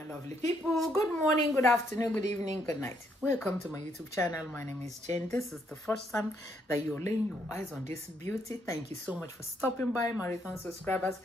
my lovely people. Good morning, good afternoon, good evening, good night. Welcome to my YouTube channel. My name is Jen. This is the first time that you're laying your eyes on this beauty. Thank you so much for stopping by, Marathon subscribers.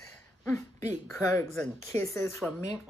Mm, big hugs and kisses from me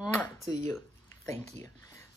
to you. Thank you.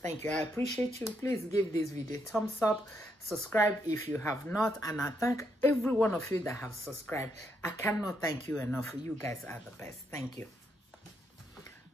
Thank you. I appreciate you. Please give this video a thumbs up. Subscribe if you have not. And I thank every one of you that have subscribed. I cannot thank you enough. You guys are the best. Thank you.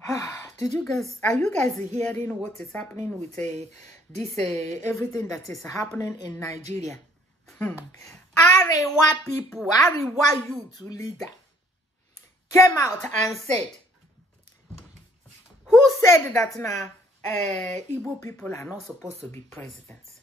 Did you guys, are you guys hearing what is happening with uh, this, uh, everything that is happening in Nigeria? Hmm. Arewa people, Arewa youth leader came out and said, who said that now uh, Igbo people are not supposed to be presidents?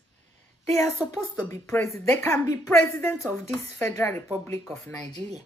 They are supposed to be president. They can be president of this Federal Republic of Nigeria.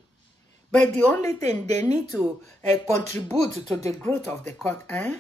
But the only thing they need to uh, contribute to the growth of the country, eh?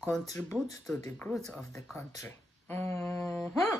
contribute to the growth of the country. Mm-hmm.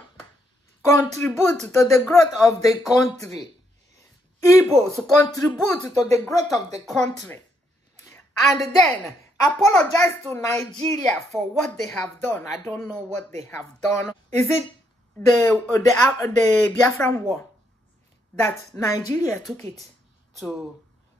Contribute to the growth of the country. Igbos contribute to the growth of the country. And then apologize to Nigeria for what they have done. I don't know what they have done. Is it the the uh, the Biafran war that Nigeria took it to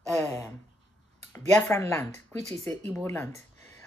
um, Biafran land, which is a Igbo land,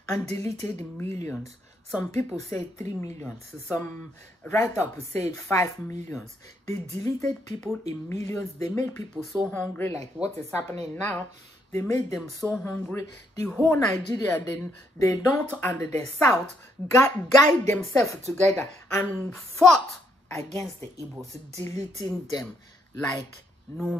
and deleted millions. Some people said three millions. Some write-up said five millions. They deleted people in millions. They made people so hungry, like what is happening now. They made them so hungry. The whole Nigeria, the, the north and the south, guide themselves together and fought against the Igbos, deleting them like no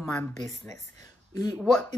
man business. He, what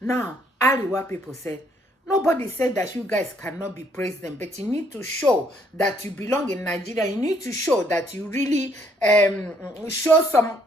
now? Arewa people said nobody said that you guys cannot be president, but you need to show that you belong in Nigeria. You need to show that you really um show some.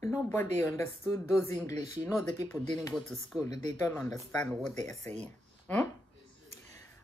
Nobody understood those English. You know the people didn't go to school. They don't understand what they are saying. Hmm?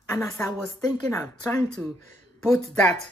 And as I was thinking, I'm trying to put that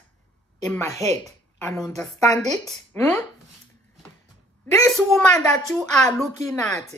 in my head and understand it. Hmm? This woman that you are looking at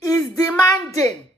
is demanding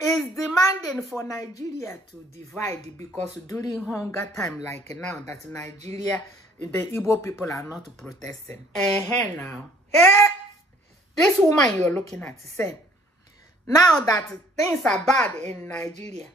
is demanding for Nigeria to divide because during hunger time like now that Nigeria the Igbo people are not protesting. Eh uh now. Hey, this woman you're looking at said now that things are bad in Nigeria,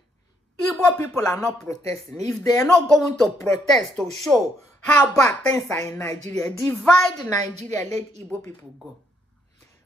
Igbo people are not protesting. If they are not going to protest to show how bad things are in Nigeria, divide Nigeria, let Igbo people go.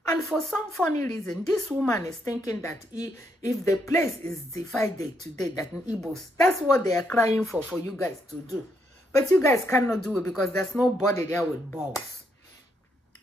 And for some funny reason, this woman is thinking that he, if the place is divided today, that in Igbos, that's what they are crying for, for you guys to do. But you guys cannot do it because there's nobody there with balls.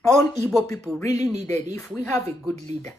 All Igbo people really needed, if we have a good leader,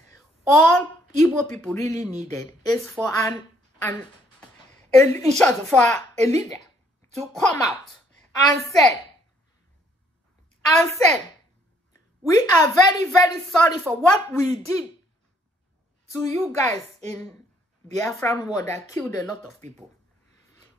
all Igbo people really needed is for an, an a, in short, for a leader to come out and said, and said, we are very, very sorry for what we did to you guys in Biafran war that killed a lot of people.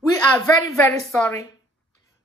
We are very, very sorry.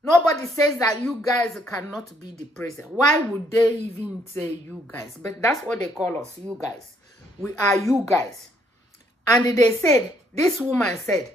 Nobody says that you guys cannot be the president. Why would they even say you guys? But that's what they call us, you guys. We are you guys. And they said, this woman said,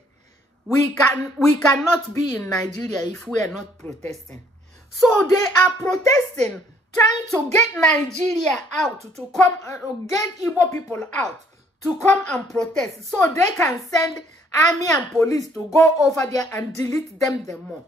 we can we cannot be in Nigeria if we are not protesting. So they are protesting trying to get Nigeria out to come uh, get Igbo people out to come and protest so they can send army and police to go over there and delete them the more.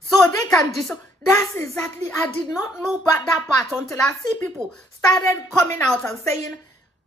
So they can dis that's exactly I did not know about that part until I see people started coming out and saying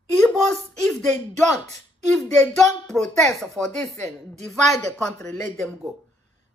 Igbos if they don't if they don't protest for this and divide the country let them go.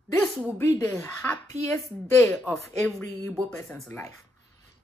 This will be the happiest day of every Igbo person's life.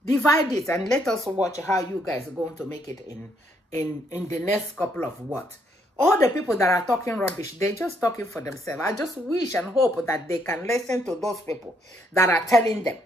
Divide it and let us watch how you guys are going to make it in in in the next couple of what? All the people that are talking rubbish they're just talking for themselves. I just wish and hope that they can listen to those people that are telling them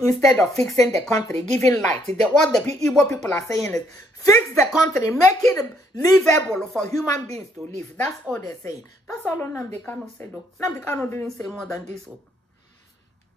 instead of fixing the country giving light the, what the Igbo people are saying is fix the country make it livable for human beings to live that's all they're saying that's all Nnamdi Kanu said though didn't say more than this oh.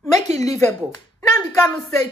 make it livable Nnamdi Kanu say,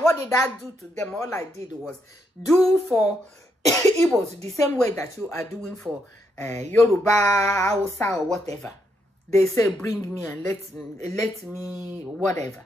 what did I do to them? All I did was do for Igbos the same way that you are doing for uh, Yoruba, Hausa, or whatever. They say, bring me and let, let me, whatever.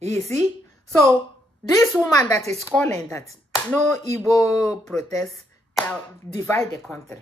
You see? So, this woman that is calling that no Igbo protest uh, divide the country.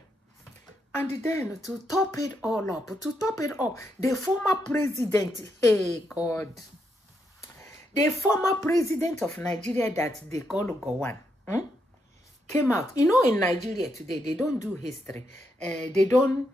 And then to top it all up, to top it up, the former president, hey God, the former president of Nigeria that they call Gowon, hmm, came out. You know, in Nigeria today, they don't do history. Uh, they don't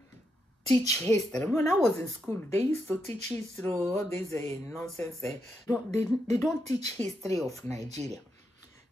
teach history. When I was in school, they used to teach history, all this uh, nonsense. Uh, don't, they, they don't teach history of Nigeria.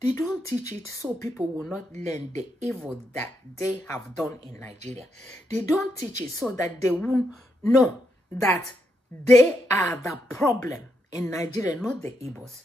They don't teach it so people will not learn the evil that they have done in Nigeria. They don't teach it so that they won't know that they are the problem in Nigeria, not the Igbos.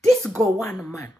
This Gowon man,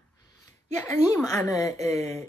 yeah, and him and uh, uh,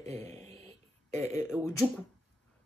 uh, uh, Ojukwu,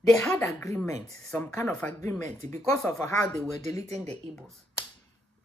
they had agreement, some kind of agreement, because of how they were deleting the Igbos.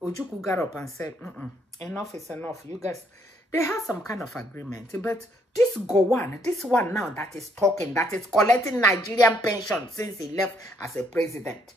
Ojuku got up and said, mm -mm, enough is enough. You guys, they had some kind of agreement. But this Gowon, this one now that is talking, that is collecting Nigerian pension since he left as a president,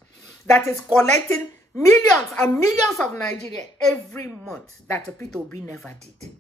that is collecting millions and millions of Nigeria every month that Peter Obi never did,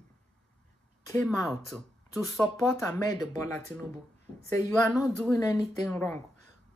came out to support Ahmed Bola Tinubu. Say, you are not doing anything wrong.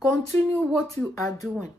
Continue what you are doing.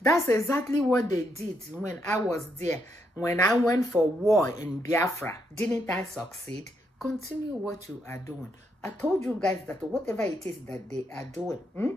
That's exactly what they did when I was there. When I went for war in Biafra, didn't I succeed? Continue what you are doing. I told you guys that whatever it is that they are doing, hmm?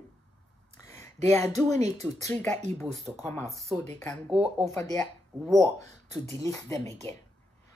they are doing it to trigger Igbos to come out so they can go over their war to delete them again.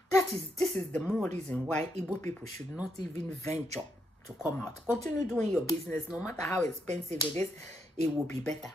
That is, this is the more reason why Igbo people should not even venture to come out. Continue doing your business, no matter how expensive it is, it will be better.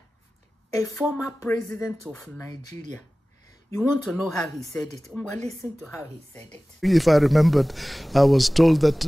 A former president of Nigeria, you want to know how he said it? Well, listen to how he said it. If I remembered, I was told that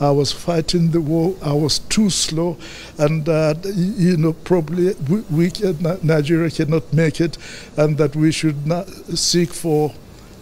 I, was fighting the war, I was too slow, and uh, you know probably we, we Nigeria cannot make it, and that we should not seek for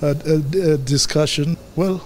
a, a, a discussion. Well,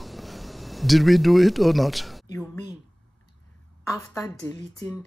did we do it or not? After deleting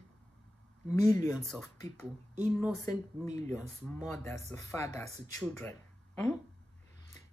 millions of people, innocent millions, mothers, fathers, children. Hmm?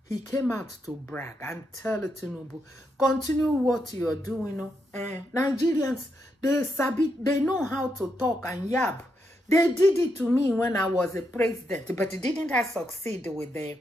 He came out to brag and tell Tinubu, continue what you're doing. Oh. Eh, Nigerians, they sabi, they know how to talk and yab. They did it to me when I was a president, but didn't I succeed with the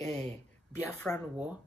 uh, Biafran war?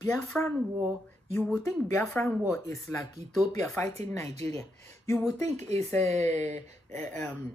Biafran war you would think Biafran war is like Ethiopia fighting Nigeria. You would think it's a, a um,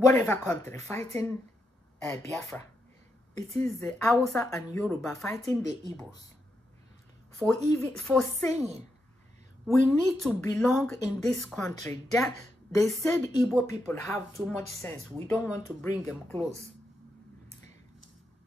whatever country fighting uh, Biafra. It is the Hausa and Yoruba fighting the Igbos. For even for saying we need to belong in this country. That they said Igbo people have too much sense. We don't want to bring them close.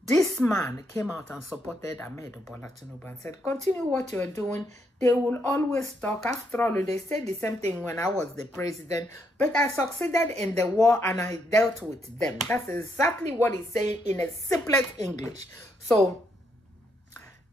This man came out and supported Ahmed Bola Tinubu and said, continue what you're doing. They will always talk. After all, they said the same thing when I was the president, but I succeeded in the war and I dealt with them. That's exactly what he's saying in a simplest English. So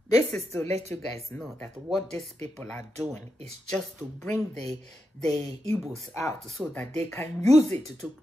this is to let you guys know that what these people are doing is just to bring the the Igbos out so that they can use it to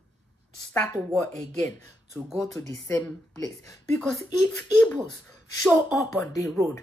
start war again to go to the same place. Because if Igbos show up on the road,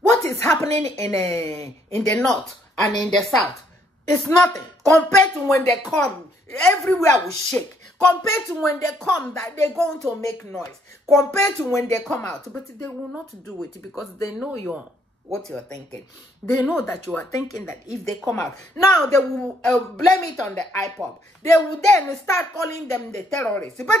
what is happening in uh, in the north and in the south is nothing compared to when they come. Everywhere will shake. Compared to when they come, that they're going to make noise. Compared to when they come out, but they will not do it because they know you're what you're thinking. They know that you are thinking that if they come out, now they will uh, blame it on the IPOB. They will then start calling them the terrorists. But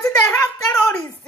they have terrorists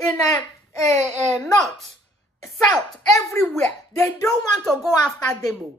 in a, a, a north, south, everywhere. They don't want to go after them. Oh.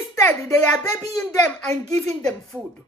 Instead, they are babying them and giving them food.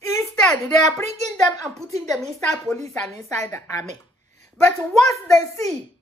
Instead, they are bringing them and putting them inside police and inside the army. But once they see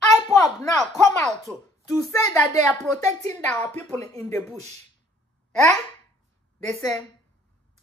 IPOB now come out to say that they are protecting our people in the bush. Eh? They say,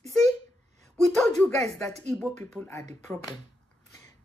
see, we told you guys that Igbo people are the problem.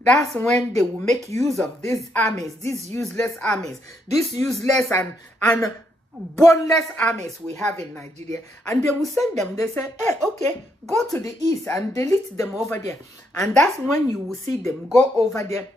That's when they will make use of these armies, these useless armies, these useless and, and boneless armies we have in Nigeria, and they will send them. They say, hey, okay, go to the east and delete them over there. And that's when you will see them go over there,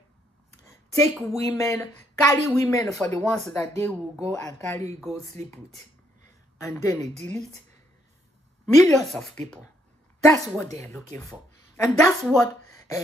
take women, carry women for the ones that they will go and carry, go sleep with. And then they delete millions of people. That's what they are looking for. And that's what uh,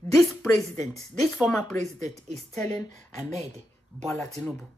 this president, this former president, is telling Ahmed Bola.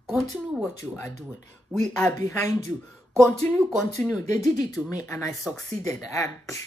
Continue what you are doing. We are behind you. Continue, continue. They did it to me and I succeeded.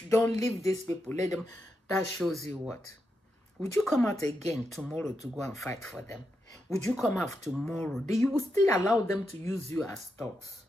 Don't leave these people. Let them. That shows you what. Would you come out again tomorrow to go and fight for them? Would you come out tomorrow? You will still allow them to use you as stocks.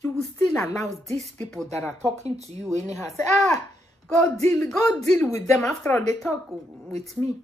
You will still allow these people that are talking to you anyhow say, ah, go deal, go deal with them. After all, they talk with me.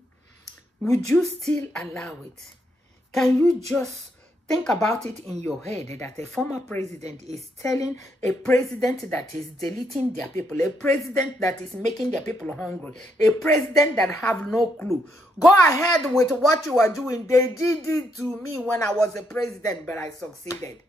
Would you still allow it? Can you just think about it in your head that a former president is telling a president that is deleting their people, a president that is making their people hungry, a president that have no clue. Go ahead with what you are doing. They did it to me when I was a president, but I succeeded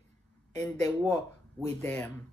in the war with them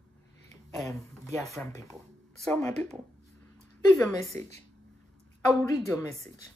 um, Biafran people. So my people, leave your message. I will read your message.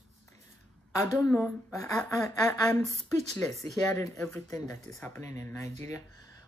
I don't know. I, I, I, I'm speechless hearing everything that is happening in Nigeria.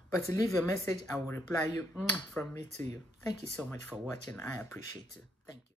But leave your message. I will reply you mm, from me to you. Thank you so much for watching. I appreciate you. Thank you.